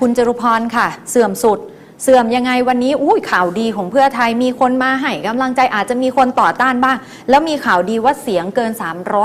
คุณจรุพรค่ะ เสื่อมสุด เสื่อมยังไงวันนี้อุ้ยข่าวดีของเพื่อไทยมีคนมาให้กำลังใจอาจจะมีคนต่อต้านบ้าง แล้วมีข่าวดีว่าเสียงเกิน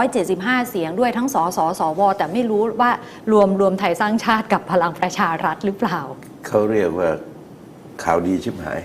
375 เสียงด้วยทั้งสสสวแต่ไม่รู้ว่ารวมรวมไทยสร้างชาติกับพลังประชารัฐหรือเปล่า เขาเรียกว่าข่าวดีชิบหาย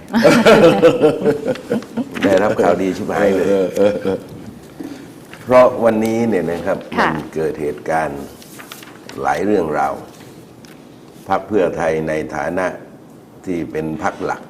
ได้รับข่าวดีชิบหายเลย เพราะวันนี้เนี่ยนะครับ ค่ะ มันเกิดเหตุการณ์หลายเรื่องราว พักเพื่อไทยในฐานะที่เป็นพักหลัก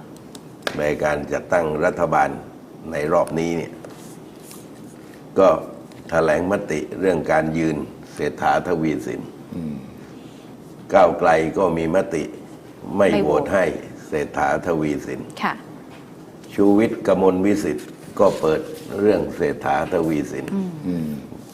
ในการจัดตั้งรัฐบาลในรอบนี้เนี่ยก็แถลงมติเรื่องการยืนเศรษฐาทวีสินก้าวไกลก็มีมติไม่ไม่โหโหววตตให้เศรษฐาทวีสินค่ะชูวิทย์กมลวิสิทธิ์ก็เปิดเรื่องเศรษฐาทวีสิน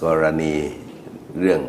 กรณีเรื่อง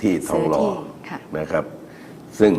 ที่ทองหล่อซื้อที่ค่ะนะครับ ซึ่ง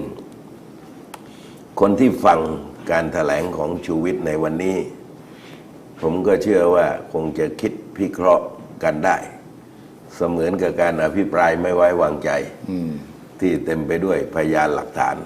คนที่ฟังการแถลงของชูวิทย์ในวันนี้ ผมก็เชื่อว่าคงจะคิดพิเคราะห์กันได้ เสมือนกับการอภิปรายไม่ไว้วางใจที่เต็มไปด้วยพยานหลักฐาน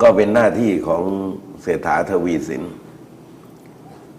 ก็เป็นหน้าที่ของเศรษฐาทวีสิน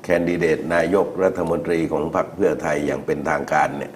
แคนดิเดตนายกรัฐมนตรีของพรรคเพื่อไทยอย่างเป็นทางการเนี่ย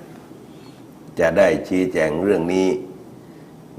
จะได้ชี้แจงเรื่องนี้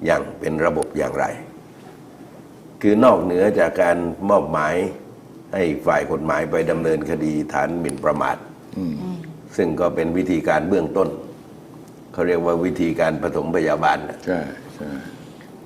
อย่างเป็นระบบอย่างไร คือนอกเหนือจากการมอบหมายให้ฝ่ายกฎหมายไปดำเนินคดีฐานหมิ่นประมาทซึ่งก็เป็นวิธีการเบื้องต้น เขาเรียกว่าวิธีการปฐมพยาบาลนะใช่ใช่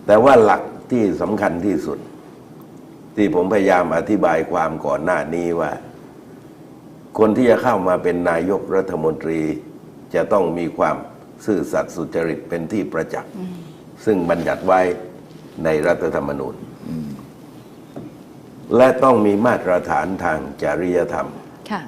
แต่ว่าหลักที่สำคัญที่สุด ที่ผมพยายามอธิบายความก่อนหน้านี้ว่า คนที่จะเข้ามาเป็นนายกรัฐมนตรี จะต้องมีความซื่อสัตย์สุจริตเป็นที่ประจักษ์ ซึ่งบัญญัติไว้ในรัฐธรรมนูญ และต้องมีมาตรฐานทางจริยธรรมค่ะ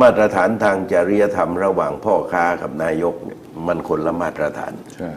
มาตรฐานทางจริยธรรม ระหว่างพ่อค้ากับนายกเนี่ยมันคนละมาตรฐานใช่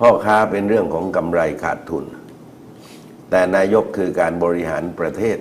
พ่อค้าเป็นเรื่องของกำไรขาดทุน แต่นายกคือการบริหารประเทศ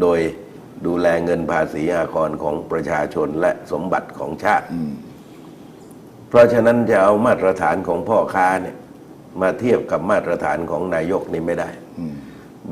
โดยดูแลเงินภาษีอากรของประชาชนและสมบัติของชาติ เพราะฉะนั้นจะเอามาตรฐานของพ่อค้าเนี่ยมาเทียบกับมาตรฐานของนายกนี่ไม่ได้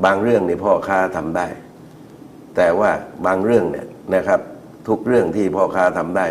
บางเรื่องนี่พ่อค้าทำได้ แต่ว่าบางเรื่องเนี่ยนะครับ ทุกเรื่องที่พ่อค้าทำได้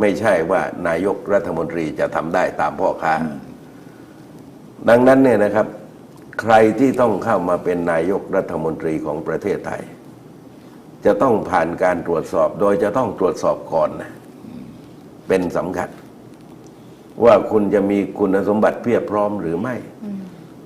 ไม่ใช่ว่านายกรัฐมนตรีจะทำได้ตามพ่อค้า ดังนั้นเนี่ยนะครับ ใครที่ต้องเข้ามาเป็นนายกรัฐมนตรีของประเทศไทย จะต้องผ่านการตรวจสอบโดยจะต้องตรวจสอบก่อนนะเป็นสำคัญ ว่าคุณจะมีคุณสมบัติเพียบพร้อมหรือไม่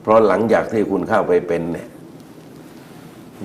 เพราะหลังจากที่คุณเข้าไปเป็นเนี่ย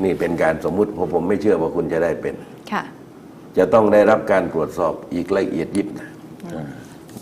นี่เป็นการสมมุติเพราะผมไม่เชื่อว่าคุณจะได้เป็นค่ะจะต้องได้รับการตรวจสอบอีกละเอียดยิบนะใช่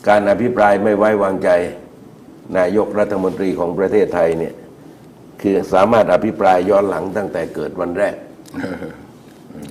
การอภิปรายไม่ไว้วางใจ นายกรัฐมนตรีของประเทศไทยเนี่ย คือสามารถอภิปรายย้อนหลังตั้งแต่เกิดวันแรก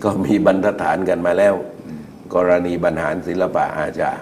ก็มีบรรทัดฐานกันมาแล้ว กรณีบรรหารศิลปะอาชา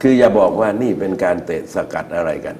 คืออย่าบอกว่านี่เป็นการเตะสกัดอะไรกัน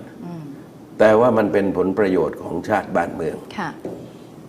แต่ว่ามันเป็นผลประโยชน์ของชาติบ้านเมืองค่ะ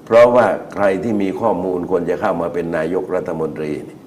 เพราะว่าใครที่มีข้อมูลควรจะเข้ามาเป็นนายกรัฐมนตรีเนี่ย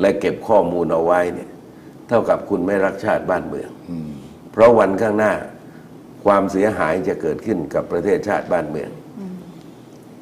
และเก็บข้อมูลเอาไว้เนี่ย เท่ากับคุณไม่รักชาติบ้านเมือง เพราะวันข้างหน้าความเสียหายจะเกิดขึ้นกับประเทศชาติบ้านเมือง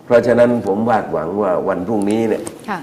เพราะฉะนั้นผมวาดหวังว่าวันพรุ่งนี้เนี่ยค่ะ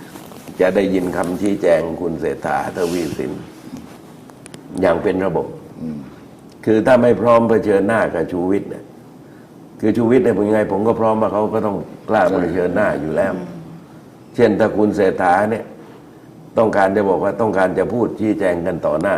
จะได้ยินคำชี้แจงคุณเศรษฐาทวีสิน อย่างเป็นระบบ คือถ้าไม่พร้อมเผชิญหน้ากับชูวิทย์เนี่ยคือชูวิทย์เนี่ยเป็นยังไงผมก็พร้อมว่าเขาก็ต้องกล้าเผชิญหน้าอยู่แล้ว เช่นถ้าคุณเศรษฐาเนี่ยต้องการจะบอกว่าต้องการจะพูดชี้แจงกันต่อหน้า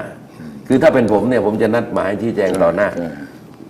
คือถ้าเป็นผมเนี่ยผมจะนัดหมายชี้แจงต่อหน้าใช่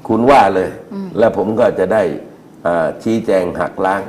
คุณว่าเลย แล้วผมก็จะได้อ่าชี้แจงหักล้าง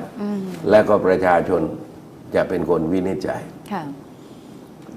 แล้วก็ประชาชนจะเป็นคนวินิจฉัยค่ะ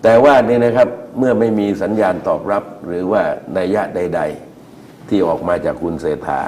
แต่ว่านี่นะครับเมื่อไม่มีสัญญาณตอบรับหรือว่านัยยะใด ๆ ที่ออกมาจากคุณเศรษฐา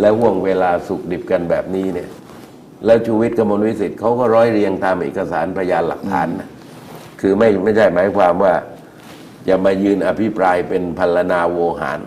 และห่วงเวลาสุกดิบกันแบบนี้เนี่ยแล้วชูวิทย์กมลวิสิทธิ์เขาก็ร้อยเรียงตามเอกสารพยานหลักฐานนะคือไม่ไม่ใช่หมายความว่าจะมายืนอภิปรายเป็นพัลนาโวหาร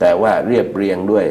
แต่ว่าเรียบเรียงด้วย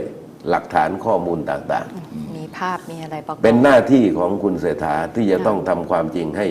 หลักฐานข้อมูลต่างๆ มีภาพมีอะไรประกอบเป็นหน้าที่ของคุณเศรษฐาที่จะต้องทำความจริงให้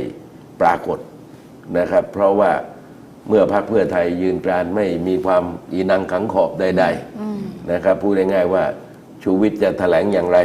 ปรากฏ นะครับ เพราะว่าเมื่อพรรคเพื่อไทยยืนกรานไม่มีความอีนังขังขอบใดนะครับพูดง่ายๆว่าชูวิทย์จะแถลงอย่างไร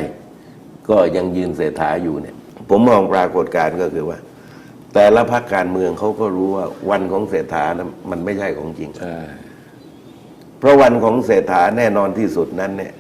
ก็ยังยืนเสถาอยู่เนี่ย ผมมองปรากฏการณ์ก็คือว่า แต่ละพรรคการเมืองเขาก็รู้ว่าวันของเศรษฐานะมันไม่ใช่ของจริงใช่เพราะวันของเศรษฐาแน่นอนที่สุดนั้นเนี่ย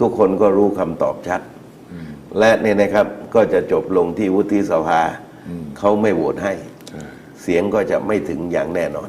ทุกคนก็รู้คำตอบชัด และเนี่ยนะครับก็จะจบลงที่วุฒิสภาเขาไม่โหวตให้ใช่ เสียงก็จะไม่ถึงอย่างแน่นอน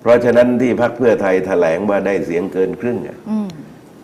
เพราะฉะนั้นที่พรรคเพื่อไทยแถลงว่าได้เสียงเกินครึ่งอะอืม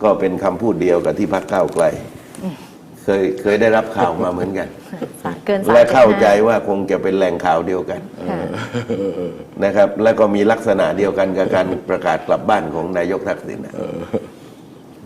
ก็เป็นคำพูดเดียวกับที่พรรคก้าวไกลเคยเคยได้รับข่าวมาเหมือนกันสามเกินสามและเข้าใจจุดห้ว่าคงจะเป็นแหล่งข่าวเดียวกันค่ะนะครับ แล้วก็มีลักษณะเดียวกันกับการประกาศกลับบ้านของนายกทักษิณนะ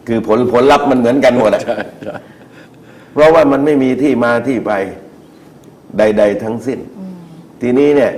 คือผลผลลัพธ์มันเหมือนกันหมดอะใช่ใช่เพราะว่ามันไม่มีที่มาที่ไปใด ๆ ทั้งสิ้น ทีนี้เนี่ย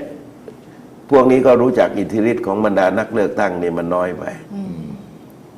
พวกนี้ก็รู้จักอิทธิฤทธิ์ของบรรดานักเลือกตั้งนี่มันน้อยไป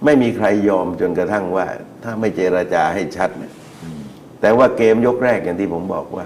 ไม่มีใครยอมจนกระทั่งว่า ถ้าไม่เจรจาให้ชัดเนี่ยแต่ว่าเกมยกแรกอย่างที่ผมบอกว่า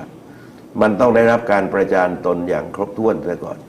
มันต้องได้รับการประจานตนอย่างครบถ้วนซะก่อน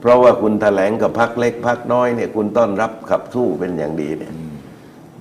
เพราะว่าคุณแถลงกับพักเล็กพักน้อยเนี่ย คุณต้อนรับขับสู้เป็นอย่างดีเนี่ย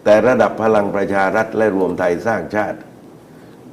แต่ระดับพลังประชารัฐและรวมไทยสร้างชาติ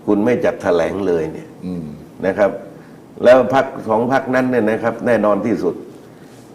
คุณไม่จัดแถลงเลยเนี่ยอืมนะครับ แล้วพักสองพักนั้นเนี่ยนะครับ แน่นอนที่สุด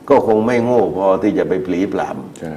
ก็คงไม่โง่พอที่จะไปผลีผลามใช่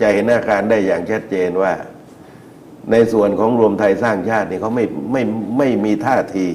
จะเห็นอาการได้อย่างชัดเจนว่า ในส่วนของรวมไทยสร้างชาตินี่เขาไม่ไม่ไม่มีท่าที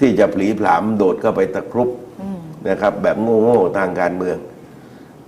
ที่จะผลีผลามโดดเข้าไปตะครุบนะครับ แบบโง่ๆทางการเมือง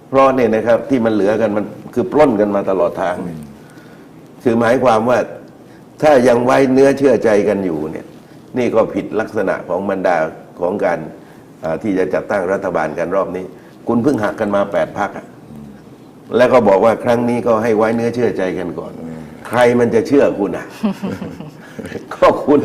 เพราะเนี่ยนะครับที่มันเหลือกันมันคือปล้นกันมาตลอดทางเนี่ยคือหมายความว่าถ้ายังไว้เนื้อเชื่อใจกันอยู่เนี่ย นี่ก็ผิดลักษณะของบรรดา ของการอ่าที่จะจัดตั้งรัฐบาลกันรอบนี้ คุณเพิ่งหักกันมาแปดพักอะแล้วก็บอกว่าครั้งนี้ก็ให้ไว้เนื้อเชื่อใจกันก่อน ใครมันจะเชื่อคุณอะ ก็คุณ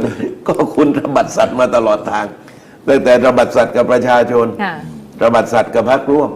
ก็คุณระบัดสัตว์มาตลอดทางตั้งแต่ระบัดสัตว์กับประชาชนค่ะระบัดสัตว์กับพรรคร่วม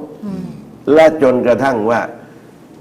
และจนกระทั่งว่า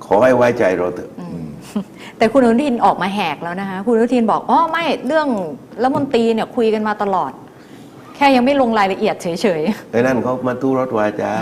ขอให้ไว้ใจเราเถอะแต่คุณอนุทินออกมาแหกแล้วนะคะ คุณอนุทินบอกอ๋อไม่เรื่องรัฐมนตรีเนี่ยคุยกันมาตลอด แค่ยังไม่ลงรายละเอียดเฉยไอ้นั่นเขามาทุรถวาจา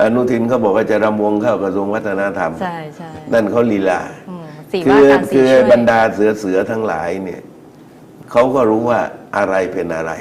อนุทินเขาบอกว่าจะรำวงเข้ากระทรวงวัฒนธรรม ๆ ใช่ใช่นั่นเขาลีลา อืมสี่คืว่าอการสี่คือช่วยบรรดาเสือเสือทั้งหลายเนี่ยเขาก็รู้ว่าอะไรเป็นอะไร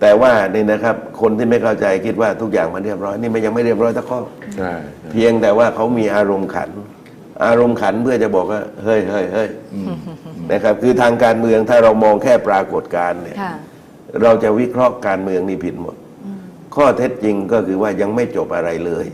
แต่ว่านี่นะครับ คนที่ไม่เข้าใจคิดว่าทุกอย่างมันเรียบร้อย นี่มันยังไม่เรียบร้อยสักข้อ ใช่เพียงแต่ว่าเขามีอารมณ์ขัน อารมณ์ขันเพื่อจะบอกว่าเฮ้ยเฮ้ยเฮ้ยนะครับ คือทางการเมืองถ้าเรามองแค่ปรากฏการณ์เนี่ย ค่ะ เราจะวิเคราะห์การเมืองนี่ผิดหมด ข้อเท็จจริงก็คือว่ายังไม่จบอะไรเลย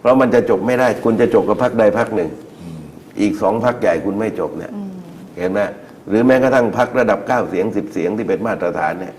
เพราะมันจะจบไม่ได้ คุณจะจบกับพักใดพักหนึ่ง อีกสองพักใหญ่คุณไม่จบเนี่ยเห็นไหมหรือแม้กระทั่งพักระดับเก้าเสียงสิบเสียงที่เป็นมาตรฐานเนี่ย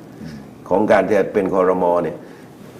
ของการจะเป็นคอรมอเนี่ย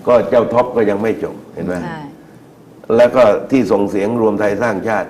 ก็เจ้าท็อปก็ยังไม่จบเห็นไหมใช่แล้วก็ที่ส่งเสียงรวมไทยสร้างชาติ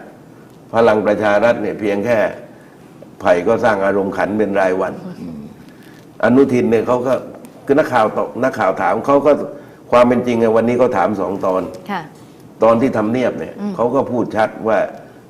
พลังประชารัฐเนี่ยเพียงแค่ไผ่ก็สร้างอารมณ์ขันเป็นรายวัน อนุทินเนี่ยเขาก็คือนักข่าวตอบนักข่าวถามเขาก็ความเป็นจริงอะวันนี้เขาถามสองตอน ค่ะ ตอนที่ทำเนียบเนี่ยเขาก็พูดชัดว่า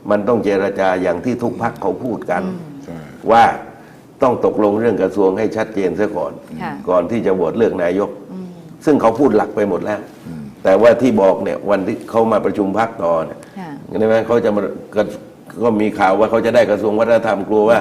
มันต้องเจรจาอย่างที่ทุกพักเขาพูดกัน ใช่ว่าต้องตกลงเรื่องกระทรวงให้ชัดเจนซะก่อน ค่ะ ก่อนที่จะโหวตเลือกนายก ซึ่งเขาพูดหลักไปหมดแล้ว แต่ว่าที่บอกเนี่ยวันที่เขามาประชุมพักต่อเนี่ย ค่ะ ใช่ไหมเขาจะมาก็ก็มีข่าวว่าเขาจะได้กระทรวงวัฒนธรรมกลัวว่า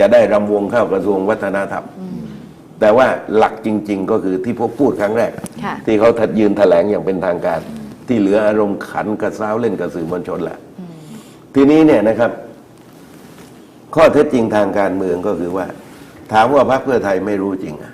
จะได้รำวงเข้ากระทรวงวัฒนธรรม แต่ว่าหลักจริง ๆ ก็คือที่พวกพูดครั้งแรก ค่ะ ที่เขาถัดยืนแถลงอย่างเป็นทางการ ที่เหลืออารมณ์ขันกระซ้าวเล่นกับสื่อมวลชนแหละทีนี้เนี่ยนะครับ ข้อเท็จจริงทางการเมืองก็คือว่า ถามว่าพรรคเพื่อไทยไม่รู้จริงอะ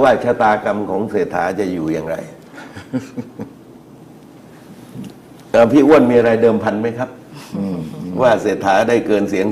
ว่าชะตากรรมของเศรษฐาจะอยู่อย่างไรเอ่อพี่อ้วนมีอะไรเดิมพันไหมครับ ว่าเศรษฐาได้เกินเสียง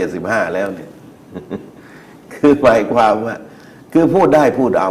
375 แล้วเนี่ย คือหมายความว่า คือพูดได้พูดเอา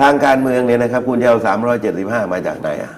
ทางการเมืองเนี่ยนะครับ คุณจะเอา375มาจากไหนอะ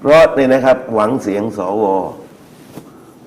เพราะเนี่ยนะครับ หวังเสียงสว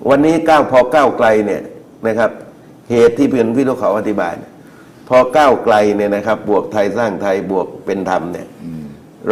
วันนี้ก้าวพอก้าวไกลเนี่ยนะครับ เหตุที่เพื่อนพี่ลูกเขาอธิบายเนี่ยพอก้าวไกลเนี่ยนะครับ บวกไทยสร้างไทยบวกเป็นธรรมเนี่ย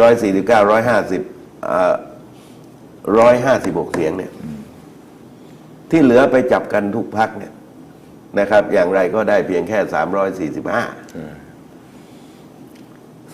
ร้อยสี่สิบเก้าร้อยห้าสิบร้อยห้าสิบหกเสียงเนี่ย ที่เหลือไปจับกันทุกพักเนี่ย นะครับ อย่างไรก็ได้เพียงแค่สามร้อยสี่สิบห้า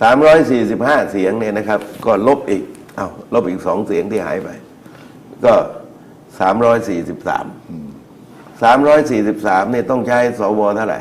สามร้อยสี่สิบห้าเสียงเนี่ยนะครับ ก็ลบอีกเอาลบอีกสองเสียงที่หายไป ก็สามร้อยสี่สิบสามสามร้อยสี่สิบสามเนี่ยต้องใช้สวเท่าไหร่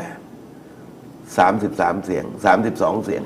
สามสิบสามเสียงสามสิบสองเสียง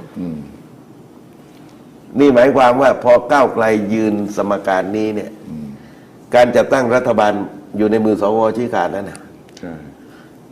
นี่หมายความว่าพอก้าวไกลยืนสมการนี้เนี่ย การจัดตั้งรัฐบาลอยู่ในมือสวชี้ขาดแล้วนะ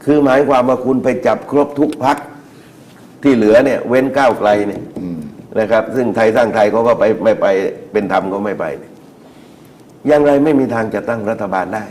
คือหมายความว่าคุณไปจับครบทุกพักที่เหลือเนี่ย เว้นก้าวไกลเนี่ยนะครับ ซึ่งไทยสร้างไทยเขาก็ไปไม่ไปเป็นธรรมก็ไม่ไปยอย่างไรไม่มีทางจะตั้งรัฐบาลได้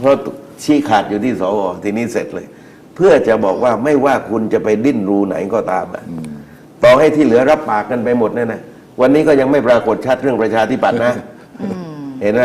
เพราะชี้ขาดอยู่ที่สวทีนี้เสร็จเลย เพื่อจะบอกว่าไม่ว่าคุณจะไปดิ้นรูไหนก็ตามอะต่อให้ที่เหลือรับปากกันไปหมดเนี่ยนะวันนี้ก็ยังไม่ปรากฏชัดเรื่องประชาธิปัตย์นะ เห็นไหม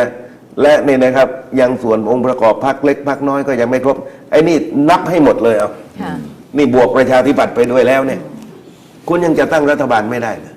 และนี่นะครับยังส่วนองค์ประกอบพักเล็กพักน้อยก็ยังไม่ครบไอ้นี่นับให้หมดเลยเอาค่ะนี่บวกประชาธิปัตย์ไปด้วยแล้วเนี่ย คุณยังจะตั้งรัฐบาลไม่ได้เลย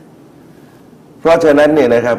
เพราะฉะนั้นเนี่ยนะครับ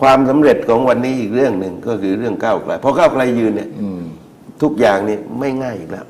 ความสำเร็จของวันนี้อีกเรื่องหนึ่งก็คือเรื่องก้าวไกลพอก้าวไกลยืนเนี่ย อืม ทุกอย่างนี่ไม่ง่ายอีกแล้ว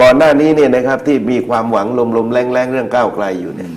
ก่อนหน้านี้เนี่ยนะครับที่มีความหวังลมๆแรงๆเรื่องก้าวไกลอยู่เนี่ย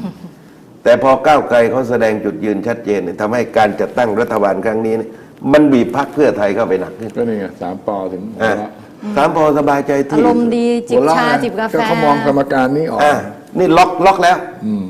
แต่พอก้าวไกลเขาแสดงจุดยืนชัดเจนเนี่ยทำให้การจัดตั้งรัฐบาลครั้งนี้เนี่ยมันบีบพักเพื่อไทยเข้าไปหนักขึ้นก็นี่ไงสามปอถึงหัวอะเราะสามพอสบายใจอาที่รมณ์ดีจิบหัวเระชานะจิบกาแฟเขามองสมการนี้ออกอะนี่ล็อกล็อกแล้ว อืม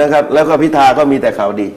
นะครับแล้วก็พิธาก็มีแต่ข่าวดี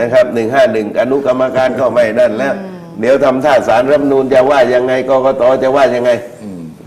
นะครับหนึ่งห้าหนึ่งอนุกรรมการก็ไม่นั่นแล้ว เดี๋ยวทำท่าสารรัฐธรรมนูนจะว่ายังไงกกตจะว่ายังไง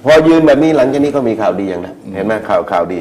พอยืนแบบนี้หลังจากนี้ก็มีข่าวดีอย่างนั้นเห็นไหมข่าวข่าวดี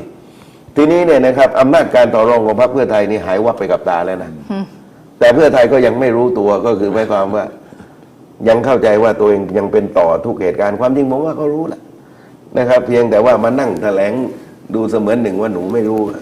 ทีนี้เนี่ยนะครับอำนาจการต่อรองของพรรคเพื่อไทยนี่หายวับไปกับตาแล้วนะแต่เพื่อไทยก็ยังไม่รู้ตัวก็คือหมายความว่า ยังเข้าใจว่าตัวเองยังเป็นต่อทุกเหตุการณ์ความจริงผมว่าเขารู้แหละนะครับ เพียงแต่ว่ามานั่งแถลงดูเสมือนหนึ่งว่าหนูไม่รู้อะ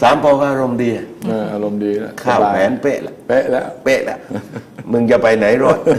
สามพอก็อารมณ์ดีเอออารมณ์ดีแล้วข้าวสบยแผนเป๊ะละเป๊ะแล้วเป๊ะละมึงจะไปไหนรอดนี่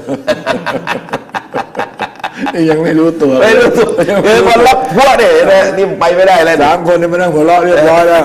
ยังไม่รู้ตัวไม่รู้ตัวเออมันรับพวกเนี่ยนะนี่มันไปไม่ได้เลยนะสามคนนี่มานั่งหัวเราะเรียบร้อยแล้ว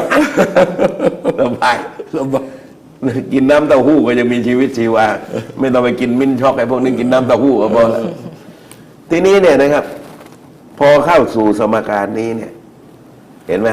สบายสบายกินน้ำเต้าหู้ก็ยังมีชีวิตชีวาไม่ต้องไปกินมิ้นช็อกไอ้พวกนี้กินน้ำเต้าหู้ก็พอแล้วทีนี้เนี่ยนะครับ พอเข้าสู่สมการนี้เนี่ย เห็นไหม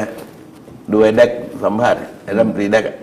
ดูไอ้เด็กสัมภาษณ์ไอ้รัฐมนตรีเด็กอะ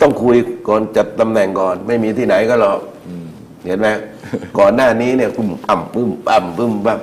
ต้องคุยก่อนจัดตำแหน่งก่อน ไม่มีที่ไหนก็หรอกเห็นไหม ก่อนหน้านี้เนี่ยคุณอ่ำปึ้มอ่ำปึ้มปั๊ม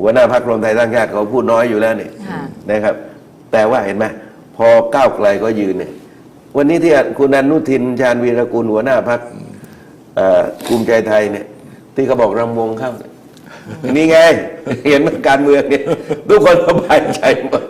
หัวหน้าพรรครวมไทยสร้างชาติเขาพูดน้อยอยู่แล้วนี่ค่ะนะครับ แต่ว่าเห็นไหมพอก้าวไกลก็ยืนเนี่ย วันนี้ที่คุณอนุทินชาญวีรกุลหัวหน้าพักภูมิใจไทยเนี่ย ที่เขาบอกรำวงเข้าเนี่ยนี่ไง เห็นไหมการเมืองเนี่ยทุกคนสบายใจหมด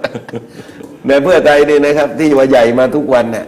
ในเพื่อไทยนี่นะครับ ที่ว่าใหญ่มาทุกวันเนี่ย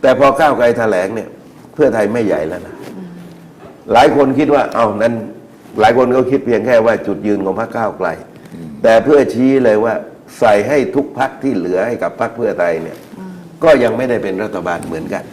แต่พอก้าวไกลแถลงเนี่ย เพื่อไทยไม่ใหญ่แล้วนะ หลายคนคิดว่าเอานั้น หลายคนก็คิดเพียงแค่ว่าจุดยืนของพรรคก้าวไกล แต่เพื่อชี้เลยว่าใส่ให้ทุกพักที่เหลือให้กับพรรคเพื่อไทยเนี่ย ก็ยังไม่ได้เป็นรัฐบาลเหมือนกัน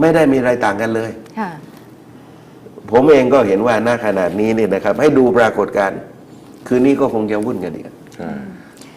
ไม่ได้มีอะไรต่างกันเลยค่ะผมเองก็เห็นว่าณขนาดนี้เนี่ยนะครับ ให้ดูปรากฏการณ์คืนนี้ก็คงจะวุ่นกันอีกใช่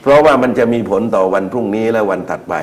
เพราะว่ามันจะมีผลต่อวันพรุ่งนี้และวันถัดไป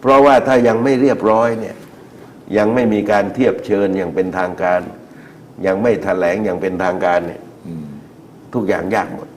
เพราะว่าถ้ายังไม่เรียบร้อยเนี่ย ยังไม่มีการเทียบเชิญอย่างเป็นทางการ ยังไม่แถลงอย่างเป็นทางการเนี่ยอืมทุกอย่างยากหมด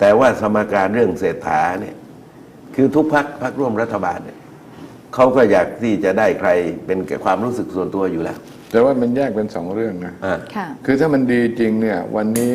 แต่ว่าสมการเรื่องเศรษฐาเนี่ย คือทุกพักพักร่วมรัฐบาลเนี่ยเขาก็อยากที่จะได้ใครเป็นความรู้สึกส่วนตัวอยู่แล้ว แต่ว่ามันแยกเป็นสองเรื่องนะอ่าค่ะคือถ้ามันดีจริงเนี่ย วันนี้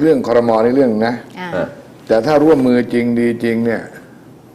เรื่องคอรมอในเรื่องนะอ่าอ่าแต่ถ้าร่วมมือจริงดีจริงเนี่ย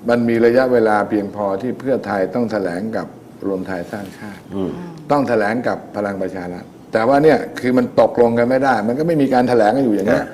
มันมีระยะเวลาเพียงพอที่เพื่อไทยต้องแถลงกับรวมไทยสร้างชาติอืมต้องแถลงกับพลังประชารัฐ แต่ว่าเนี่ยคือมันตกลงกันไม่ได้ มันก็ไม่มีการแถลงกันอยู่อย่างนี้ย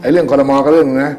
ไอ้เรื่องคอรมอก็เรื่องนะ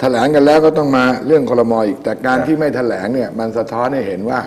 แถลงกันแล้วก็ต้องมาเรื่องคอรมออีก แต่การที่ไม่แถลงเนี่ย มันสะท้อนให้เห็นว่า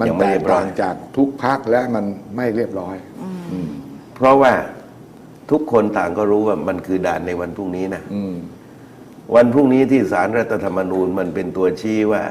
มันยังไม่แตเรีกยบร้อต่ายงจากทุกพักและมันไม่เรียบร้อยเพราะว่าทุกคนต่างก็รู้ว่ามันคือด่านในวันพรุ่งนี้นะอืมวันพรุ่งนี้ที่สารรัฐธรรมนูญมันเป็นตัวชี้ว่า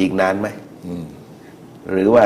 อีกนานไหมอืมหรือว่า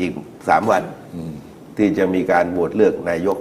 อีกสามวันอืม ที่จะมีการโหวตเลือกนายก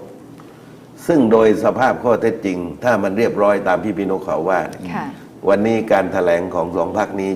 ซึ่งโดยสภาพข้อเท็จจริง ถ้ามันเรียบร้อยตามที่พี่นกเขาว่าเนี่ยค่ะ วันนี้การถแถลงของสองพักนี้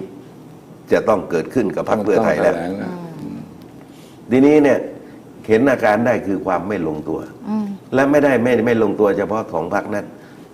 จะต้องเกิดขึ้นกับพรรคเพื่อไทยแล้ว ต้องถงนะทีนี้เนี่ยเห็นอาการได้คือความไม่ลงตัว อืม และไม่ได้ไม่ไม่ลงตัวเฉพาะของพรรคนั้น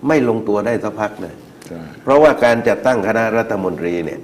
ไม่ลงตัวได้สักพักเลย ใช่เพราะว่าการจัดตั้งคณะรัฐมนตรีเนี่ย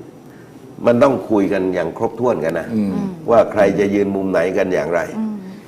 มันต้องคุยกันอย่างครบถ้วนกันนะ อืม ว่าใครจะยืนมุมไหนกันอย่างไร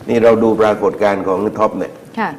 นี่เราดูปรากฏการณ์ของท็อปเนี่ยค่ะ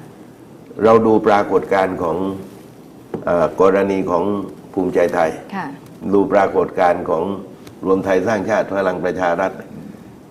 เราดูปรากฏการณ์ของเออกรณีของภูมิใจไทยค่ะดูปรากฏการณ์ของรวมไทยสร้างชาติพลังประชารัฐ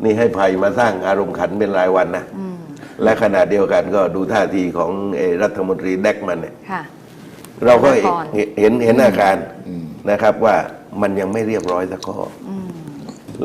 นี่ให้ภัยมาสร้างอารมณ์ขันเป็นรายวันนะอืมและขณะเดียวกันก็ดูท่าทีของเอ่อรัฐมนตรีแดกมันเนี่ยค่ะเราก็ธนาธรเห็นเห็นเห็นอาการนะครับว่ามันยังไม่เรียบร้อยสักข้ออ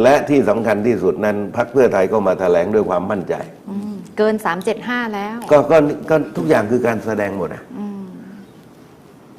และที่สำคัญที่สุดนั้นพรรคเพื่อไทยก็มาแถลงด้วยความมั่นใจอืม เกิน 375 แล้ว ก็ก็ก็ทุกอย่างคือการแสดงหมดนะอืม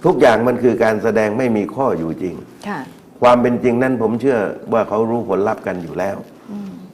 ทุกอย่างมันคือการแสดงไม่มีข้ออยู่จริง ค่ะ ความเป็นจริงนั้นผมเชื่อว่าเขารู้ผลลัพธ์กันอยู่แล้ว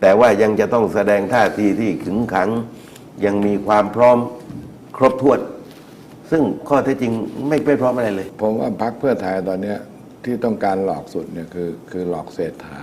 แต่ว่ายังจะต้องแสดงท่าทีที่ขึงขัง ยังมีความพร้อมครบถ้วน ซึ่งข้อเท็จจริงไม่ไม่พร้อมอะไรเลย ผมว่าพักเพื่อไทยตอนเนี้ยที่ต้องการหลอกสุดเนี่ยคือคือหลอกเศรษฐา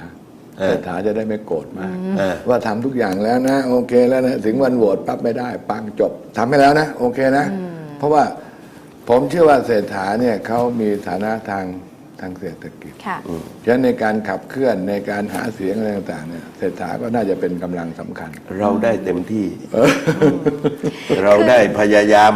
เออเศรษฐาจะได้ไม่โกรธมากเออว่าทำทุกอย่างแล้วนะ โอเคแล้วนะ ถึงวันโหวตปั๊บไม่ได้ ปังจบทำให้แล้วนะ โอเคนะ เพราะว่าผมเชื่อว่าเศรษฐาเนี่ยเขามีฐานะทางทางเศรษฐกิจค่ะฉะนั้นในการขับเคลื่อนในการหาเสียงอะไรต่างๆเนี่ยเศรษฐาก็น่าจะเป็นกำลังสำคัญ เราได้เต็มที่ เราได้พยายาม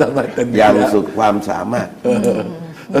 ทำไมเป็นอย่างสุดความสามารถ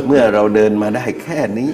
เมื่อเราเดินมาได้แค่นี้